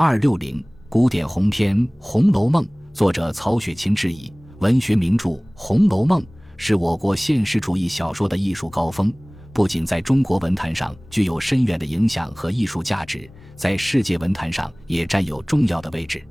二六零古典鸿篇《红楼梦》，作者曹雪芹质疑：文学名著《红楼梦》是我国现实主义小说的艺术高峰，不仅在中国文坛上具有深远的影响和艺术价值，在世界文坛上也占有重要的位置。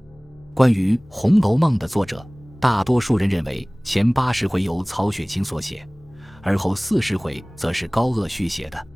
关于《红楼梦》的作者，大多数人认为前八十回由曹雪芹所写，而后四十回则是高鹗续写的。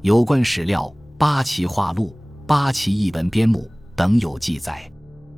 有关史料《八旗画录》《八旗译文编目》。等有记载，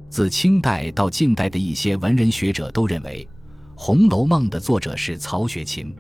自清代到近代的一些文人学者都认为，《红楼梦》的作者是曹雪芹。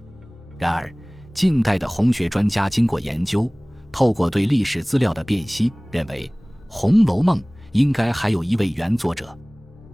然而，近代的红学专家经过研究，透过对历史资料的辨析，认为《红楼梦》应该还有一位原作者。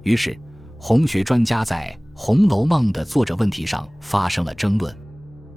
于是，红学专家在《红楼梦》的作者问题上发生了争论。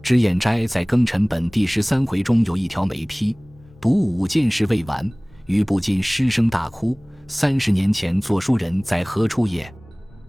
脂砚斋在庚辰本第十三回中有一条没批：“读五件事未完。”余不禁失声大哭。三十年前作书人在何处也？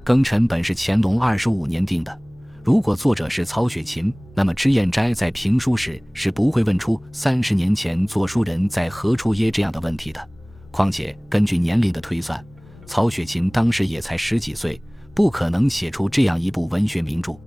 庚辰本是乾隆二十五年定的。如果作者是曹雪芹，那么脂砚斋在评书时是不会问出“三十年前作书人在何处耶”这样的问题的。况且根据年龄的推算，曹雪芹当时也才十几岁，不可能写出这样一部文学名著。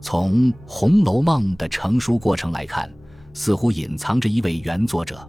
从《红楼梦》的成书过程来看，似乎隐藏着一位原作者。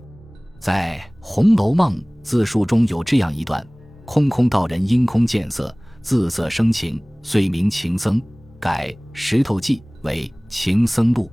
在《红楼梦》自述中有这样一段：空空道人因空见色，自色生情，遂名情僧，改《石头记》为《情僧录》。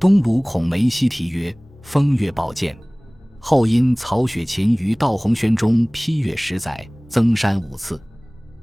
东鲁孔梅西题曰《风月宝鉴》，后因曹雪芹于道鸿轩中批阅十载，增删五次，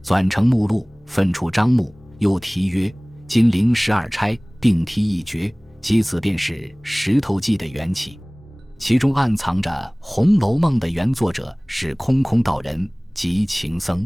纂成目录，分出章目，又题曰《金陵十二钗》，并题一绝，即此便是《石头记》的缘起。其中暗藏着《红楼梦》的原作者是空空道人及情僧，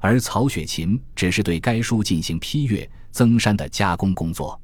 而曹雪芹只是对该书进行批阅、增删的加工工作。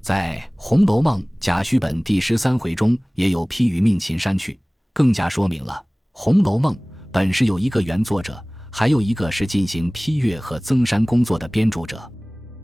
在《红楼梦》甲戌本第十三回中，也有批语命秦删去，更加说明了《红楼梦》本是有一个原作者，还有一个是进行批阅和增删工作的编著者。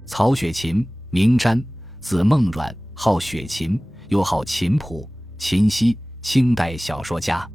曹雪芹，名瞻，字梦阮，号雪芹，又号秦普、秦溪。清代小说家，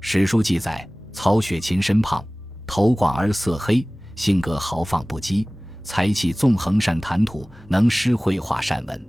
史书记载，曹雪芹身胖，头广而色黑，性格豪放不羁，才气纵横，善谈吐，能诗绘画，善文。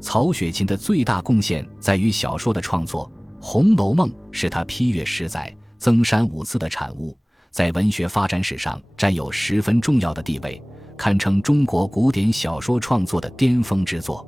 曹雪芹的最大贡献在于小说的创作，《红楼梦》是他批阅十载、增删五次的产物，在文学发展史上占有十分重要的地位，堪称中国古典小说创作的巅峰之作。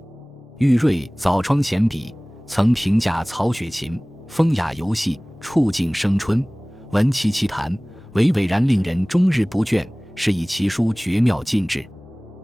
玉瑞《早窗闲笔》曾评价曹雪芹。风雅游戏，触境生春，闻其奇谈，娓娓然令人终日不倦，是以其书绝妙尽致。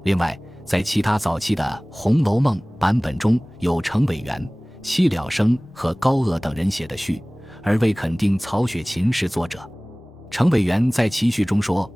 另外，在其他早期的《红楼梦》版本中有程伟元、戚了生和高鹗等人写的序，而未肯定曹雪芹是作者。程伟元在其序中说：“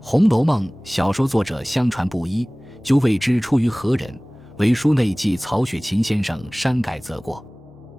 《红楼梦》小说作者相传不一，究未知出于何人，为书内记曹雪芹先生删改则过。”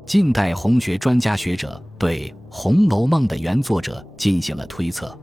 近代红学专家学者对《红楼梦》的原作者进行了推测，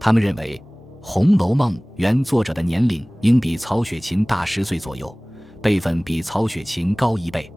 他们认为，《红楼梦》原作者的年龄应比曹雪芹大十岁左右，辈分比曹雪芹高一倍。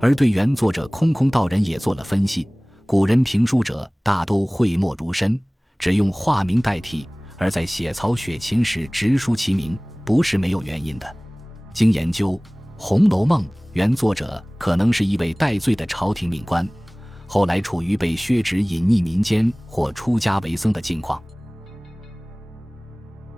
而对原作者空空道人也做了分析。古人评书者大都讳莫如深，只用化名代替，而在写曹雪芹时直书其名，不是没有原因的。经研究，《红楼梦》。原作者可能是一位戴罪的朝廷命官，后来处于被削职、隐匿民间或出家为僧的境况。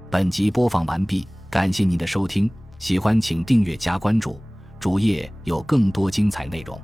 本集播放完毕，感谢您的收听，喜欢请订阅加关注，主页有更多精彩内容。